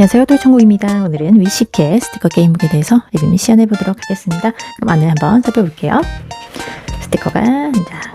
안녕하세요 돌천국입니다. 오늘은 위시캣 스티커 게임북에 대해서 리뷰 및 시연해 보도록 하겠습니다. 그럼 안을 한번 살펴볼게요. 스티커가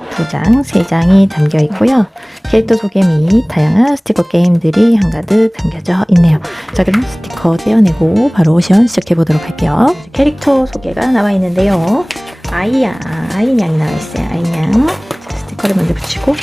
두 장, 세 장이 담겨 있고요. 캐릭터 소개 및 다양한 스티커 게임들이 한가득 담겨져 있네요. 자 그럼 스티커 떼어내고 바로 시연 시작해 보도록 할게요. 캐릭터 소개가 나와 있는데요. 아이야, 아이냥이 나와 있어요. 아이냥. 자, 스티커를 먼저 붙이고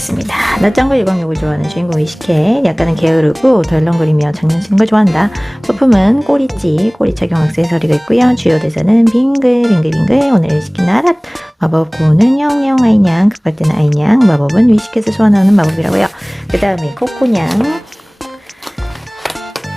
보겠습니다. 낮장구 일광욕을 좋아하는 주인공 위시케 약간은 게으르고 덜렁거리며 장난치는 걸 좋아한다. 소품은 꼬리찌, 꼬리 착용 액세서리가 있고요. 주요 대사는 빙글 빙글 빙글 오늘 위시케 나랏 마법 구호는 영영 아이냥 급발되는 아이냥 마법은 위시켓을 소환하는 마법이라고요. 그 다음에 코코냥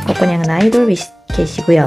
코코냥은 아이돌 위시켓이고요.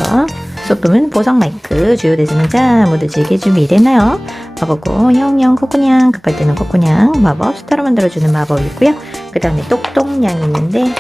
소품은 보석 마이크 주요 대사는 자 모두 즐길 준비됐나요? 마법고 영영 코코냥 급할 때는 코코냥 마법 스타로 만들어주는 마법이 있고요. 그 다음에 똑똑냥이 있는데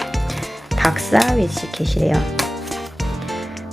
박사 위시켓이래요.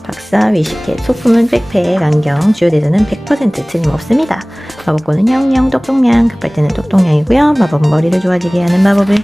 박사 위시켓 소품은 백팩 안경 주요 대사는 100% 틀림없습니다. 마법고는 영영 똑똑냥 급할 때는 똑똑냥이고요. 마법은 머리를 좋아지게 하는 마법을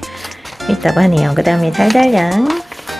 있다고 하네요. 그 다음에 달달냥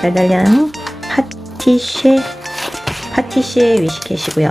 달달냥 파티쉐 파티쉐 위시켓이고요.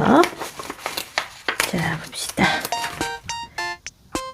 자 봅시다.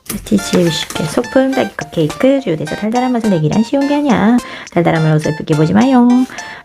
스티치의 위시켓. 소품 딸기컵 케이크 주요대사 달달한 맛을 내기란 쉬운 게 아니야. 달달함을 어설프게 보지 마요.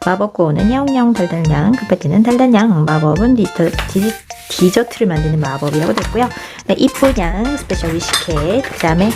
마법 고는 영영 달달냥 급할 때는 달달냥. 마법은 디저, 디, 디저트를 만드는 마법이라고 됐고요. 네, 이쁘냥 스페셜 위시켓. 그 다음에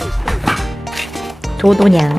도도냥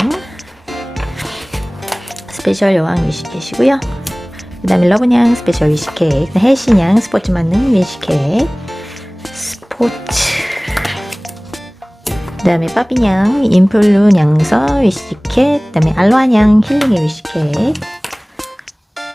스페셜 여왕 위시켓이고요 그 다음에 러브냥 스페셜 위시켓 헬시냥 스포츠 만능 위시켓 스포츠. 그 다음에 빠비냥 인플루 냥서 위시켓 그 다음에 알로아냥 힐링의 위시켓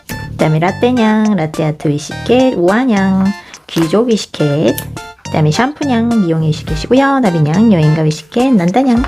그 다음에 라떼냥 라떼아트 위시켓 우아냥 귀족 위시켓 그 다음에 샴푸냥 미용 위시켓이고요. 나비냥 여행가 위시켓 난다냥 어,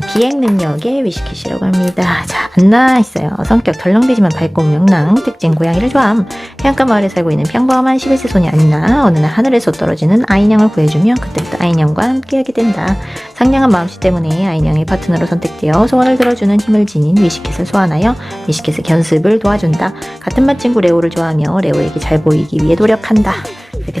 기획 능력의 위시켓이라고 합니다. 자, 안나 있어요. 성격 덜렁대지만 밝고 명랑, 특징 고양이를 좋아함. 해안가 마을에 살고 있는 평범한 11세 소녀 안나. 어느 날 하늘에서 떨어지는 아이냥을 구해주며 그때부터 아이냥과 함께하게 된다. 상냥한 마음씨 때문에 아이냥의 파트너로 선택되어 소원을 들어주는 힘을 지닌 위시켓을 소환하여 위시켓의 견습을 도와준다. 같은 반 친구 레오를 좋아하며 레오에게 잘 보이기 위해 노력한다. 이렇게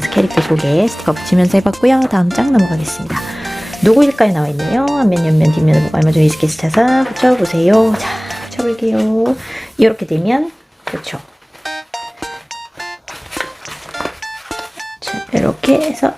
해서 캐릭터 소개 스티커 붙이면서 해봤고요. 다음 장 넘어가겠습니다. 누구일까요? 나와 있네요. 앞면, 옆면, 뒷면을 보고 얼마 전 위스켓을 찾아 붙여보세요. 자, 붙여볼게요. 이렇게 되면, 그렇죠. 자, 이렇게 해서,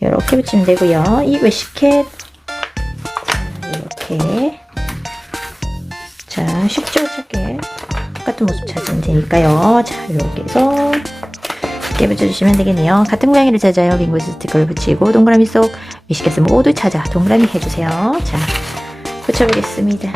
이렇게 붙이면 되고요. 이 위스켓, 이렇게. 자, 쉽죠? 쉽게. 똑같은 모습 찾으면 되니까요. 자, 이렇게 해서, 쉽게 붙여주시면 되겠네요. 같은 모양이를 찾아요. 빙고 스티커를 붙이고 동그라미 속 위시켓을 모두 찾아 동그라미 해주세요. 자, 붙여보겠습니다.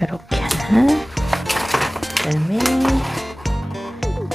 이렇게 하나, 그 다음에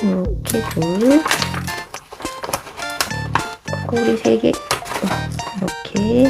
이렇게 둘, 꼬리 세 개, 이렇게,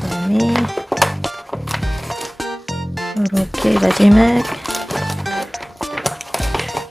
그 다음에 이렇게 마지막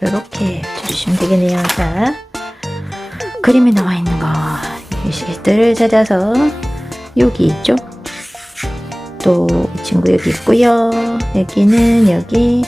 이렇게 해주시면 되겠네요. 자, 그림에 나와 있는 거, 이 시계들을 찾아서 여기 있죠? 또 이 친구 여기 있고요. 여기는 여기,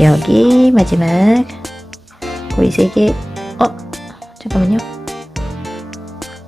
여기 마지막 거의 세 개. 어, 잠깐만요.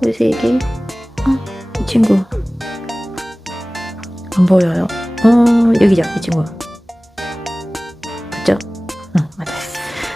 거의 세 개. 어, 이 친구 안 보여요. 어, 여기죠, 이 친구.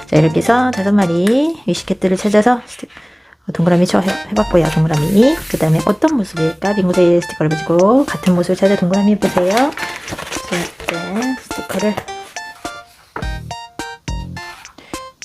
자 이렇게 해서 다섯 마리 위시켓들을 찾아서 어, 동그라미 쳐 해- 해봤고요 동그라미. 그 다음에 어떤 모습일까? 빙고데이 스티커를 붙이고 같은 모습을 찾아 동그라미 해보세요. 자 일단 스티커를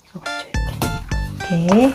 이거 붙여요. 이렇게.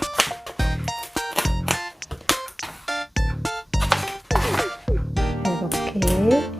이렇게.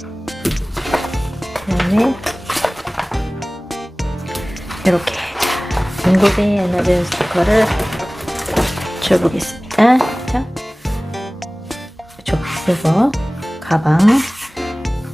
그 다음에 이렇게 인고대 에너지 스티커를 붙여보겠습니다. 자, 그쵸. 그리고 가방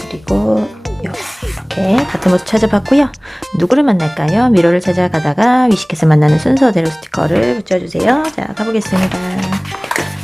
그리고 이렇게 같은 모습 찾아봤고요. 누구를 만날까요? 미로를 찾아가다가 위시켓을 만나는 순서대로 스티커를 붙여주세요. 자, 가보겠습니다.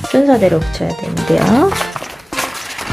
순서대로 붙여야 되는데요.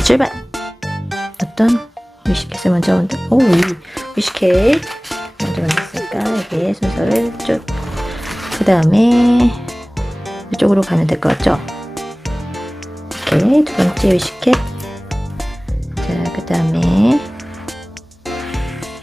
출발! 만들었던 위시켓을 먼저 만들, 오, 이 위시켓 먼저 만들었으니까 이게 순서를 쭉, 그 다음에 이쪽으로 가면 될 것 같죠? 이렇게 두 번째 위시켓, 자, 그 다음에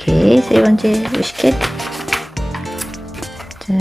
이렇게 세 번째 위시켓, 자,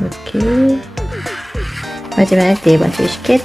이렇게 마지막 네 번째 위시켓,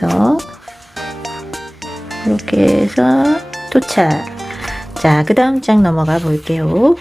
그래서 이렇게 해서 도착. 자, 그 다음 장 넘어가 볼게요.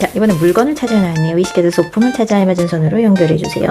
자, 이번엔 물건을 찾아놨네요. 위시켓의 소품을 찾아 알맞은 손으로 연결해 주세요.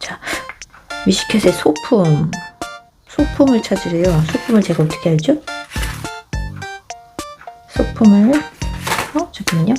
자, 위시켓의 소품. 소품을 찾으래요. 소품을 제가 어떻게 알죠? 소품을, 어, 잠깐만요.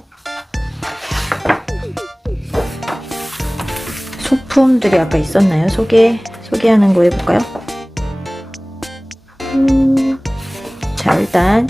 소품들이 아까 있었나요? 소개, 소개하는 거 해볼까요? 음, 자, 일단,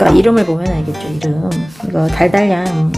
아까 이름을 보면 알겠죠, 이름. 이거 달달량,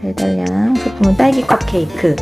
달달량 소품은 딸기 컵케이크.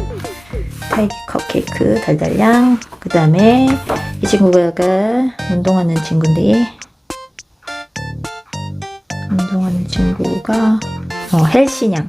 딸기 컵케이크, 달달량. 그 다음에 이 친구가 운동하는 친구인데, 운동하는 친구가, 어, 헬시냥.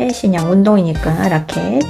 헬시냥 운동이니까 라켓.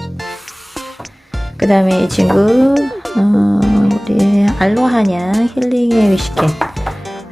그 다음에 이 친구, 어, 우리 알로하냥 힐링의 위시켓.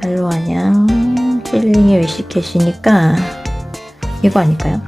알로하냥 힐링의 위시켓이니까 이거 아닐까요?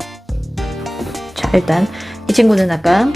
자, 일단 이 친구는 아까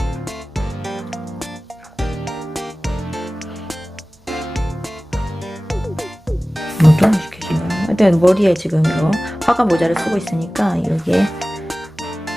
어떤 위시켓이에요? 일단 머리에 지금 이거 화가 모자를 쓰고 있으니까 이게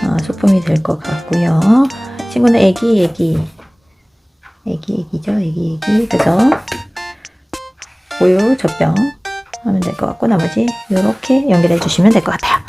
어, 소품이 될 것 같고요. 이 친구는 애기 애기 애기 애기죠 애기 애기 그래서 우유 젖병 하면 될 것 같고 나머지 이렇게 연결해 주시면 될 것 같아요.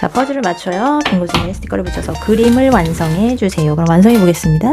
자 퍼즐을 맞춰요. 빈 곳에 스티커를 붙여서 그림을 완성해 주세요. 그럼 완성해 보겠습니다.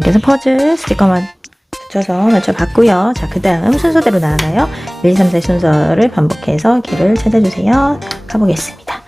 그래서 퍼즐 스티커만 붙여서 맞춰봤고요. 자, 그 다음 순서대로 나아가요. 1, 2, 3, 4 순서를 반복해서 길을 찾아주세요. 가보겠습니다.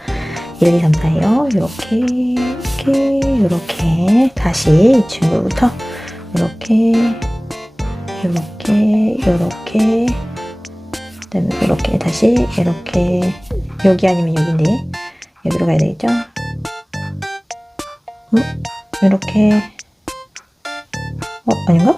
1, 2, 3, 4요. 이렇게, 이렇게, 이렇게. 다시 이 친구부터 이렇게, 이렇게, 이렇게. 그 다음에 이렇게, 다시 이렇게. 여기 아니면 여기인데. 여기로 가야 되겠죠? 음, 이렇게. 어, 아닌가?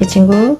이 친구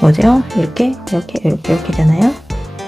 뭐죠? 이렇게 이렇게 이렇게 이렇게잖아요.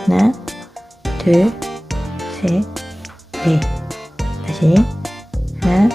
하나, 둘, 셋, 넷. 다시 하나,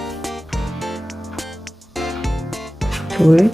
둘,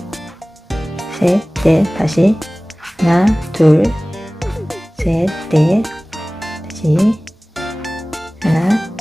셋, 넷. 다시 하나, 둘, 셋, 넷. 다시 하나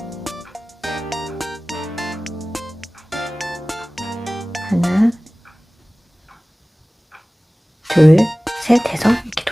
하나 둘 셋 해서 이렇게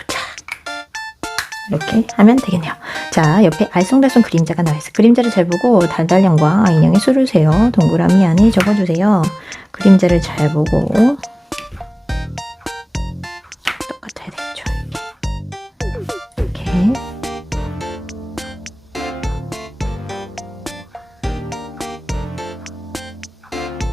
이렇게 하면 되겠네요. 자 옆에 알쏭달쏭 그림자가 나와있어 그림자를 잘 보고 달달량과 인형의 수를 세요. 동그라미 안에 적어주세요. 그림자를 잘 보고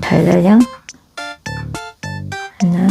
달달량 하나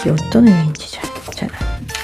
이게 어떤 의미인지 잘, 잘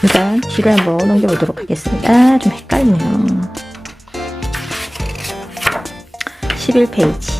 일단 뒤를 한번 넘겨보도록 하겠습니다. 좀 헷갈리네요. 11페이지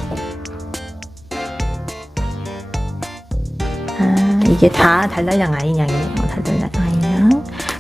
아, 이게 다 달달량 아이냥이네요. 달달량 아이냥.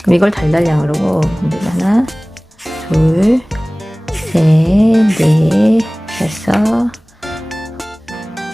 그럼 이걸 달달량으로 만들자. 하나, 둘, 셋, 넷, 다섯,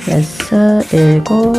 여섯, 일곱,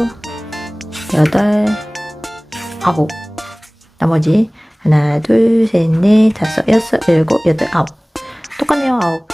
여덟, 아홉. 나머지 하나, 둘, 셋, 넷, 다섯, 여섯, 일곱, 여덟, 아홉. 똑같네요. 아홉.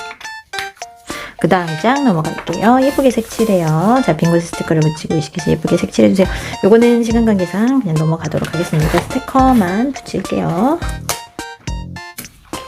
그 다음 장 넘어갈게요. 예쁘게 색칠해요. 자, 빙고 스티커를 붙이고 의식해서 예쁘게 색칠해주세요. 요거는 시간 관계상 그냥 넘어가도록 하겠습니다. 스티커만 붙일게요.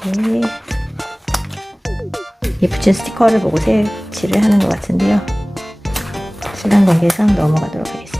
이렇게. 이 붙인 스티커를 보고 색칠을 하는 것 같은데요. 시간 관계상 넘어가도록 하겠습니다.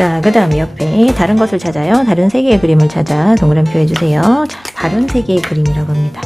자, 그 다음 옆에 다른 것을 찾아요. 다른 세 개의 그림을 찾아 동그라미 표해주세요. 자, 다른 세 개의 그림이라고 합니다.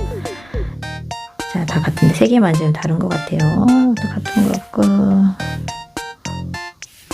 자, 다 같은데 세 개만 지금 다른 것 같아요. 또 같은 것 같고,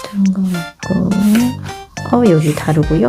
다른 것 같고, 어, 여기 다르고요.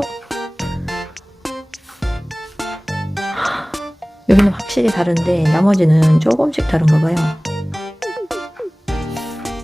여기는 확실히 다른데 나머지는 조금씩 다른가 봐요.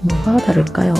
뭐가 다를까요?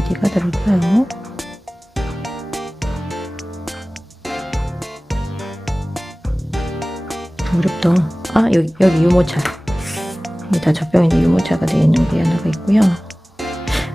어디가 다를까요? 어렵다. 아 여기 여기 유모차. 여기 다 젖병인데 유모차가 되어 있는 게 하나가 있고요.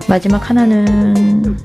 마지막 하나는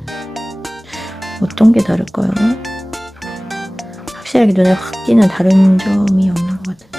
어떤 게 다를까요? 확실하게 눈에 확 띄는 다른 점이 없는 것 같은데.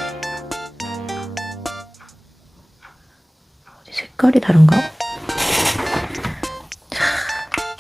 어디 색깔이 다른가? 자,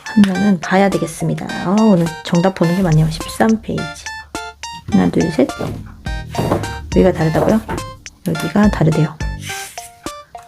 하나는 봐야 되겠습니다. 아, 오늘 정답 보는 게 많네요. 13페이지. 하나, 둘, 셋. 여기가 다르다고요? 여기가 다르대요.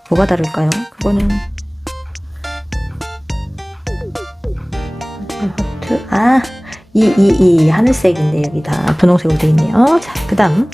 뭐가 다를까요? 그거는 하트 아, 이, 이, 이 하늘색인데 여기 다 분홍색으로 되어 있네요. 자, 그 다음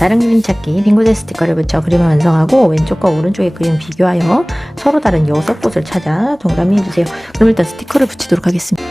다른 그림 찾기 빙고제 스티커를 붙여 그림을 완성하고 왼쪽과 오른쪽의 그림 비교하여 서로 다른 여섯 곳을 찾아 동그라미 해주세요. 그럼 일단 스티커를 붙이도록 하겠습니다.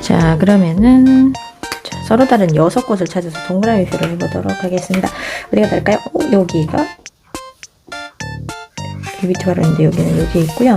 자, 그러면은 자, 서로 다른 여섯 곳을 찾아서 동그라미 표를 해보도록 하겠습니다. 어디가 다를까요? 어, 여기가 바로 있는데 여기는 여기 있고요.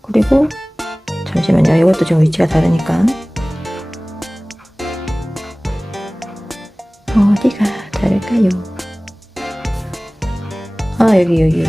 그리고 잠시만요. 이것도 지금 위치가 다르니까 어디가 다를까요? 아 여기 여기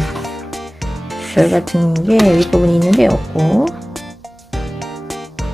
별 같은 게 윗부분이 있는데 없고.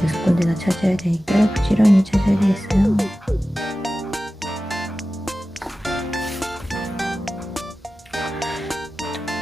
여섯 군데나 찾아야 되니까 부지런히 찾아야 되겠어요.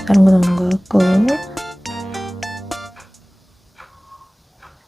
다른 건 없는 것 같고.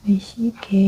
외시계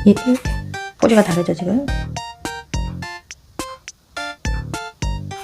아, 이, 이 꼬리가 다르죠 지금?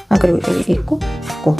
아 그리고 여기 있고 있고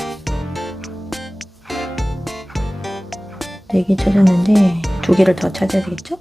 네 개 찾았는데 두 개를 더 찾아야 되겠죠?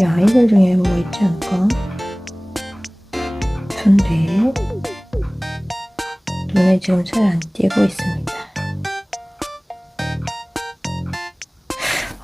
이 아이들 중에 뭐가 있지 않을까? 근데 눈에 지금 잘 안 띄고 있습니다.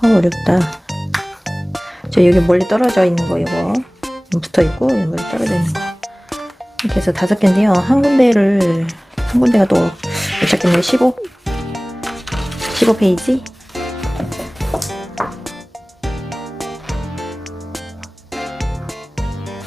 어, 어렵다. 저 여기 멀리 떨어져 있는 거 이거 붙어 있고 여기 멀리 떨어져 있는 거 이렇게 해서 다섯 개인데요. 한 군데를 한 군데가 또몇 찾겠네요. 15 15 페이지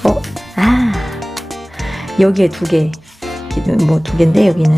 어, 아 여기에 두 개, 뭐 두 개인데 여기는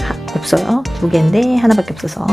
하- 없어요. 두 개인데 하나밖에 없어서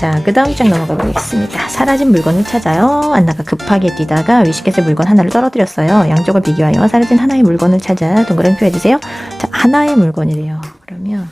자, 그 다음 장 넘어가 보겠습니다. 사라진 물건을 찾아요. 안나가 급하게 뛰다가 위시켓의 물건 하나를 떨어뜨렸어요. 양쪽을 비교하여 사라진 하나의 물건을 찾아 동그라미 표해주세요. 자, 하나의 물건이래요. 그러면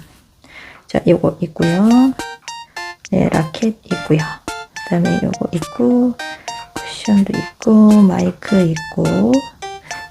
자, 요거 있고요. 네, 라켓 있고요. 그 다음에 요거 있고 쿠션도 있고 마이크 있고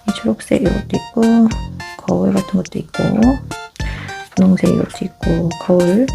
이 초록색 이것도 있고 거울 같은 것도 있고 분홍색 이것도 있고 거울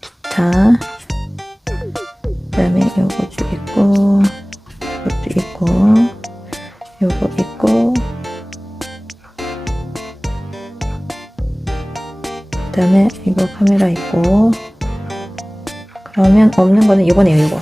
기타 그다음에 요것도 있고 이것도 있고 요거 있고. 그다음에 이거 카메라 있고. 그러면 없는 거는 이거네요 이거.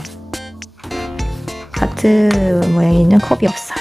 하트 모양이 있는 컵이 없어요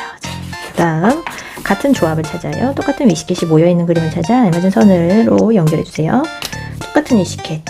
그 다음 같은 조합을 찾아요. 똑같은 위시켓이 모여있는 그림을 찾아 알맞은 선으로 연결해 주세요. 똑같은 위시켓.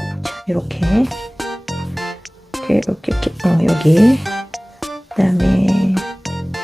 이렇게 이렇게 이렇게 이렇게. 어, 여기. 그 다음에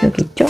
여기 있죠?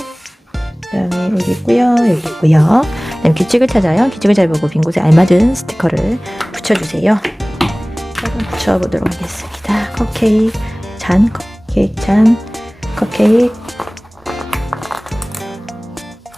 그 다음에 여기 있고요 여기 있고요. 그 다음에 규칙을 찾아요. 규칙을 잘 보고 빈 곳에 알맞은 스티커를 붙여주세요. 조금 붙여보도록 하겠습니다. 컵케이크 잔 컵케이크 잔 컵케이크.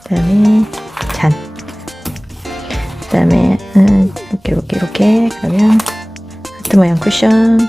그 다음에 잔. 그 다음에, 음, 이렇게, 이렇게, 이렇게. 그러면, 하트 모양 쿠션,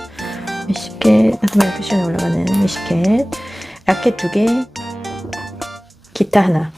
하트 모양 쿠션에 올라가는 미시켓, 라켓 두 개, 기타 하나.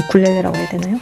우쿨렐레라고 해야 되나요?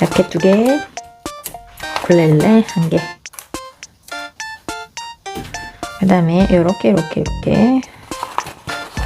라켓 두 개, 우쿨렐레 한 개. 그 다음에, 요렇게, 요렇게, 이렇게.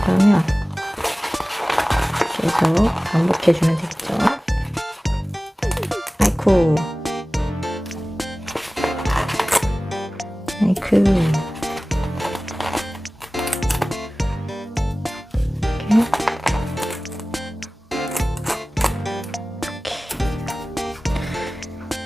그러면, 계속 반복해주면 되겠죠. 아이쿠. 아이쿠.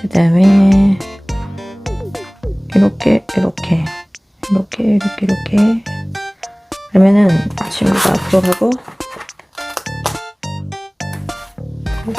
그 다음에, 이렇게, 이렇게, 이렇게, 이렇게, 이렇게. 그러면은 친구가 앞으로 가고,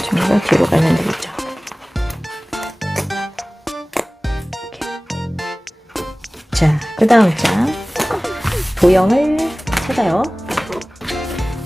친구가 뒤로 가면 되겠죠. 자, 그 다음 장 도형을 찾아요.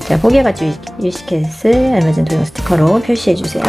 자, 포개가지고 유시켓을 알맞은 도형 스티커로 표시해 주세요.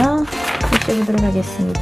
표시해 보도록 하겠습니다.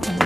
자,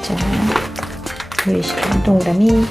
자, 유시켓 동그라미,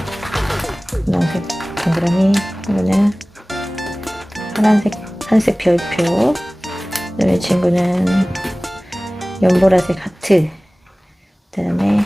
분홍색 동그라미, 이거는 파란색, 한색 별표. 그 다음에 친구는 연보라색 하트. 그 다음에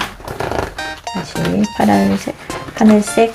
다시 파란색, 하늘색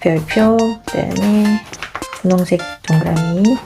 별표. 그 다음에 분홍색 동그라미.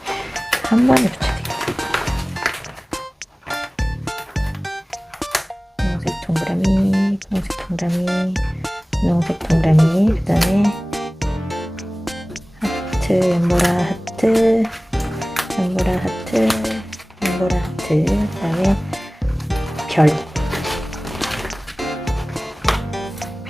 한 번에 붙여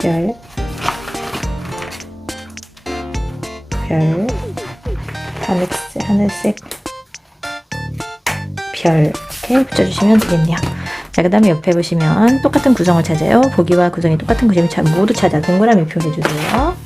별, 별, 하늘색, 하늘색, 별, 이렇게 붙여주시면 되겠네요. 자, 그 다음에 옆에 보시면 똑같은 구성을 찾아요. 보기와 구성이 똑같은 찾- 모두 찾아 동그라미 표해주세요.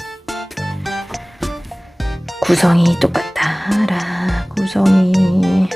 구성이 똑같다라. 구성이.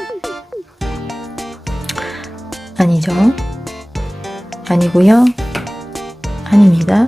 아니죠? 아니고요. 아닙니다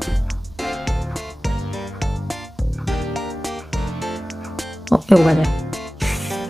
이거 맞아요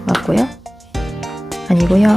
맞고요 아니고요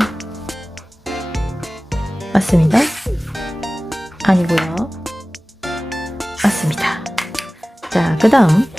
맞습니다 아니고요 맞습니다 자 그 다음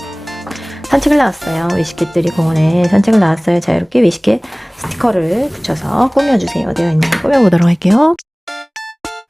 산책을 나왔어요. 위시켓들이 공원에 산책을 나왔어요. 자, 이렇게 위시켓 스티커를 붙여서 꾸며주세요. 되어 있는 거 꾸며보도록 할게요.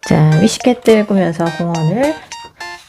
자, 위시켓들 꾸며서 공원을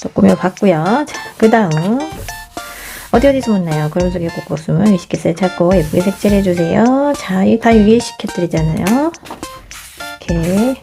또 꾸며봤고요. 자, 그 다음 어디 어디 숨었나요? 그런 속에 숨은 위시켓을 찾고 예쁘게 색칠해주세요. 자, 이다 위시켓들이잖아요. 이렇게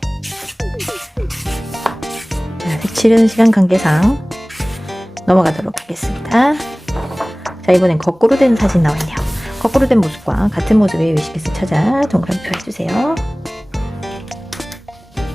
자, 색칠은 시간 관계상 넘어가도록 하겠습니다. 자, 이번엔 거꾸로 된 사진 나왔네요. 거꾸로 된 모습과 같은 모습의 위시켓을 찾아 동그라미 표해주세요.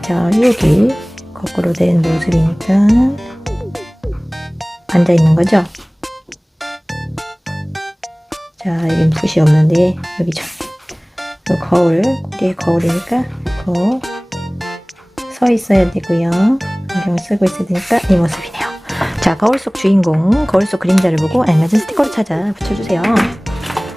자, 여기 거꾸로 된 모습이니까 앉아있는 거죠? 자, 여긴 붓이 없는데, 여기죠. 요 거울, 꼬리에 거울이니까, 거, 서 있어야 되고요. 안경 쓰고 있어야 되니까 이 모습이네요. 자, 거울 속 주인공, 거울 속 그림자를 보고 알맞은 스티커를 찾아 붙여주세요.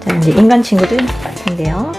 자, 이제 인간 친구들 인데요.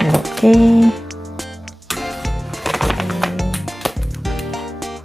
이렇게,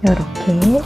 이렇게,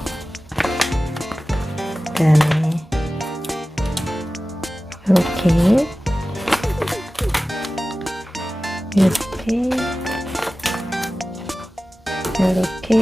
그 다음에 이렇게, 이렇게, 이렇게.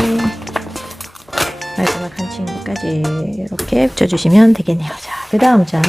마지막 한 친구까지 이렇게 붙여주시면 되겠네요. 자, 그 다음 장.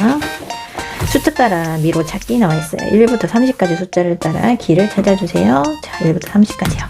숫자 따라 미로 찾기 나와 있어요. 1부터 30까지 숫자를 따라 길을 찾아주세요. 자, 1부터 30까지요.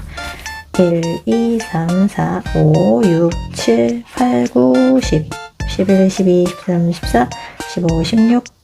1, 2, 3, 4, 5, 6, 7, 8, 9, 10, 11, 12, 13, 14, 15, 16,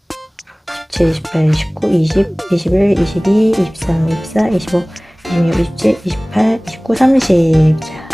17, 18, 19, 20, 21, 22, 23, 24, 25, 26, 27, 28, 29, 30. 자,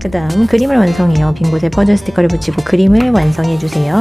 그 다음 그림을 완성해요. 빈 곳에 퍼즐 스티커를 붙이고 그림을 완성해 주세요.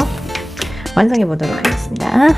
완성해 보도록 하겠습니다.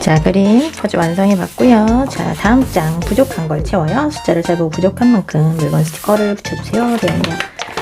자, 그림 퍼즐 완성해 봤고요. 자, 다음 장 부족한 걸 채워요. 숫자를 잘 보고 부족한 만큼 물건 스티커를 붙여주세요. 되면요.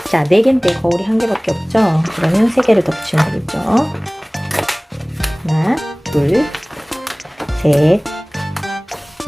자, 4개인데 거울이 한 개밖에 없죠? 그러면 3개를 더 붙이면 되겠죠? 하나, 둘, 셋,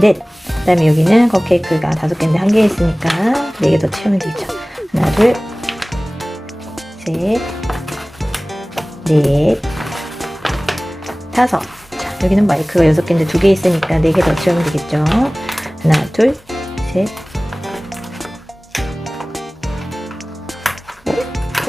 넷. 그 다음에 여기는 컵케이크가 다섯 개인데 한 개 있으니까 네 개 더 채우면 되겠죠. 하나, 둘, 셋, 넷, 다섯. 자, 여기는 마이크가 여섯 개인데 두 개 있으니까 네 개 더 채우면 되겠죠. 하나, 둘, 셋,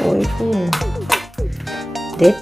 오, 어이구, 넷,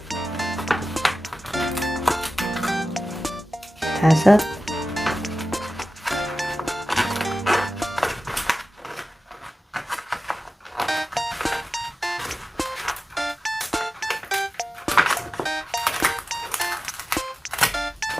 다섯,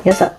여섯.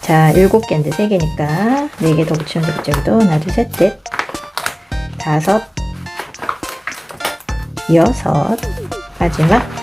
자, 일곱 개인데 세 개니까 네 개 더 붙이면 되겠죠. 여기도 하나, 둘, 셋, 넷, 다섯, 여섯, 마지막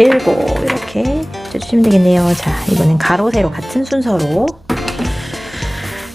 일곱 이렇게 붙여주시면 되겠네요. 자, 이번엔 가로, 세로 같은 순서로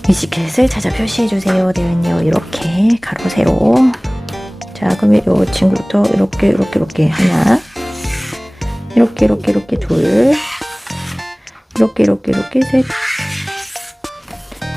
위시켓을 찾아 표시해 주세요. 되면요, 이렇게 가로, 세로. 자, 그럼 이 친구부터 이렇게, 이렇게, 이렇게 하나, 이렇게, 이렇게, 이렇게 둘. 이렇게 이렇게 이렇게 셋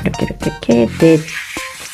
이렇게 이렇게 이렇게 넷,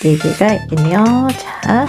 네 개가 있겠네요. 자,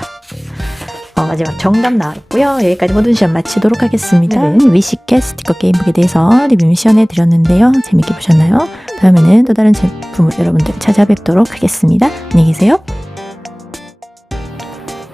어, 마지막 정답 나왔고요. 여기까지 모든 시험 마치도록 하겠습니다. 오늘은 위시캣 스티커 게임북에 대해서 리뷰 미션해 드렸는데요. 재밌게 보셨나요? 다음에는 또 다른 제품을 여러분들 찾아뵙도록 하겠습니다. 안녕히 계세요.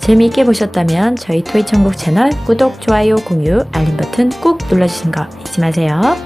재미있게 보셨다면 저희 토이천국 채널 구독, 좋아요, 공유, 알림 버튼 꾹 눌러주시는 거 잊지 마세요.